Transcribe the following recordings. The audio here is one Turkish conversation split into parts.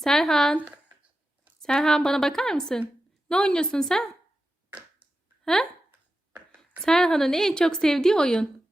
Serhan. Serhan bana bakar mısın? Ne oynuyorsun sen? He? Serhan'ın en çok sevdiği oyun.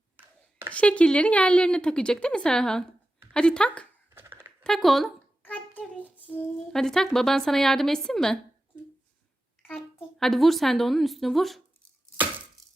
Şekilleri yerlerine takacak değil mi Serhan? Hadi tak. Tak oğlum. Hadi tak baban sana yardım etsin mi? Hadi vur sen de onun üstüne vur.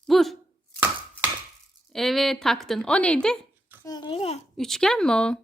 Vur. Evet taktın. O neydi? Üçgen mi o?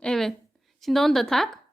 Evet. Şimdi onu da tak.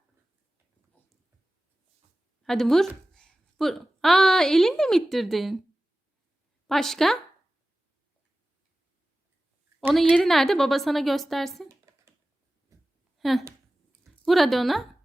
Hadi vur. Vur. Aa elinle mi ittirdin? Başka? Onun yeri nerede? Baba sana göstersin. Heh. Vur hadi ona.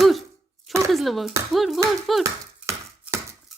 Vur. Çok hızlı vur. Vur vur vur.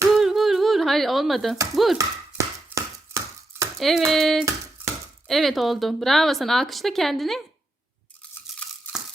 Vur vur vur. Hayır olmadı. Vur. Evet. Evet oldu. Bravo sana. Alkışla kendini.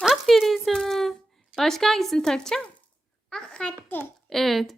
Aferin sana. Başka hangisini takacağım? Ah kattı. Evet.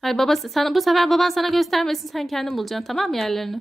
Hayır babası sana bu sefer baban sana göstermesin sen kendin bulacaksın tamam mı yerlerini?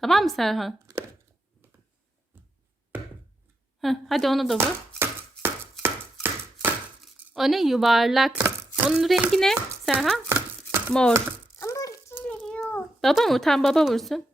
Tamam mı Serhan? Heh, hadi onu da vur. O ne yuvarlak. Onun rengi ne Serhan? Mor. Ama. Baba mı? Tam baba vursun.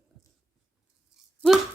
Vur.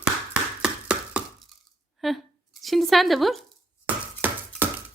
Heh. Şimdi sen de vur.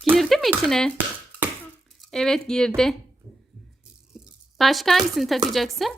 Girdi mi içine? Evet girdi. Başka hangisini takacaksın?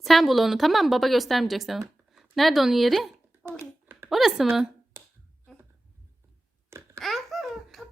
Sen bul onu tamam mı? Baba göstermeyecek sana. Nerede onun yeri? Orası mı?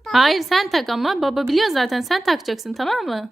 Hayır sen tak ama. Baba biliyor zaten. Sen takacaksın tamam mı?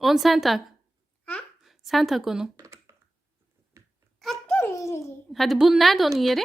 Onu sen tak. Sen tak onu. Hadi bul nerede onun yeri?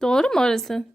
Doğru mu orası?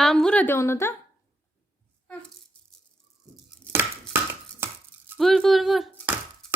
Tamam vur hadi onu da. Vur vur vur.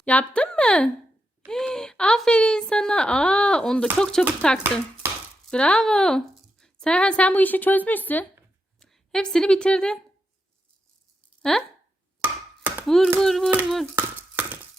Yaptın mı? Aferin sana. Aa, onu da çok çabuk taktın. Bravo. Serhan sen bu işi çözmüşsün. Hepsini bitirdin. Ha? Vur vur vur vur.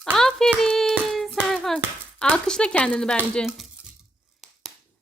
Aferin Serhan. Alkışla kendini bence.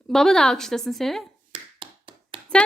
Baba da alkışlasın seni.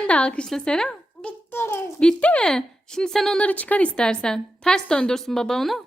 Sen de alkışla Serhan. Bitti. Bitti mi? Şimdi sen onları çıkar istersen. Ters döndürsün baba onu.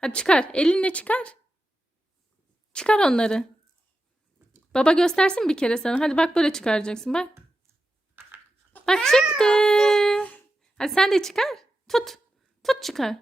Hadi çıkar. Elinle çıkar. Çıkar onları. Baba göstersin bir kere sana. Hadi bak böyle çıkaracaksın bak. Bak çıktı. Hadi sen de çıkar. Tut. Tut çıkar.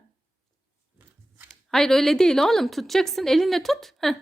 Hayır öyle değil oğlum. Tutacaksın. Elinle tut. Heh.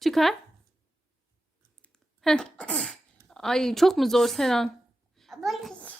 Çıkar. Heh. Ay çok mu zor Serhan?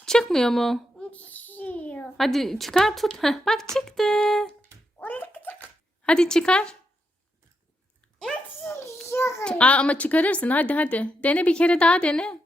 Çıkmıyor mu? düşüyor. Hadi çıkar tut. Heh, bak çıktı. Hadi çıkar. Düşüyor? Aa, ama çıkarırsın. Hadi hadi. Dene bir kere daha dene.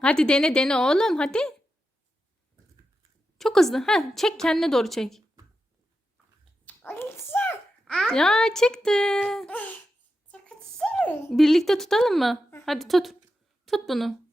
Hadi dene dene oğlum. Hadi. Çok hızlı. Heh, çek kendine doğru çek. Ah. Ya çıktı. Çıkırsın. Birlikte tutalım mı? Hadi tut. Tut bunu.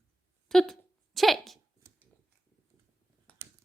Tut. Çek.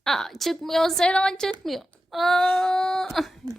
Aa, çıkmıyor Serhan çıkmıyor. Aa,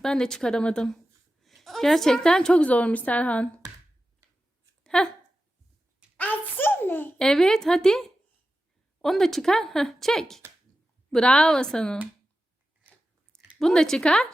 ben de çıkaramadım. Gerçekten çok zormuş Serhan. Heh, Açsın mı? evet hadi. Onu da çıkar. Heh, çek. Bravo sana. Bunu da çıkar.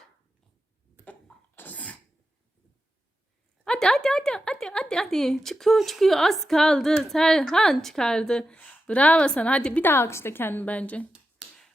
Hadi hadi hadi hadi hadi hadi. Çıkıyor çıkıyor az kaldı. Serhan çıkardı. Bravo sana. Hadi bir daha alkışla kendini bence.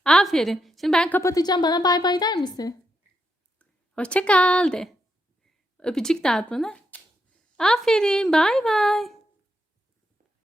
Aferin. Şimdi ben kapatacağım. Bana bay bay der misin? Hoşça kal de. Öpücük dağıt bana. Aferin. Bay bay.